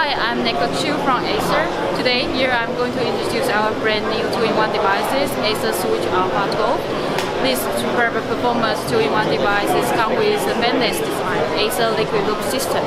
Hi, I'm Nico Chu from Acer. Today, here I'm going to introduce our brand new 2-in-1 devices, Acer Switch Alpha 12. These superb performance 2-in-1 devices come with a fanless design, Acer liquid loop system.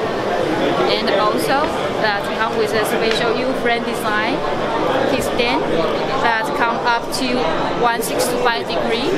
And also, that come with a special U-frame design, kickstand to 165 degree,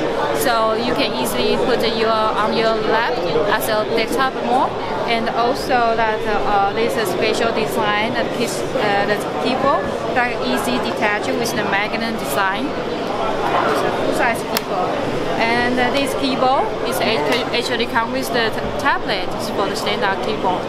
so you can easily put your on your lap as a desktop mode and also that uh, there's special design that keeps uh, the keyboard that easy detach with the magnet design. It's a full-size keyboard. And uh, this keyboard is actually come with the tablet for the standard keyboard.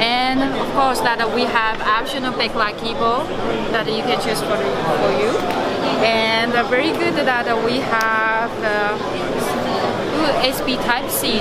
And of course that we have optional backlight keyboard that you can choose for, for you. Uh, very good that we have USB Type-C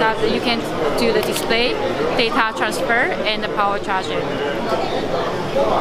that you can do the display, data transfer, and the power charging.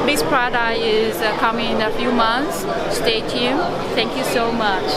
This product is uh, coming in a few months. Stay tuned. Thank you so much.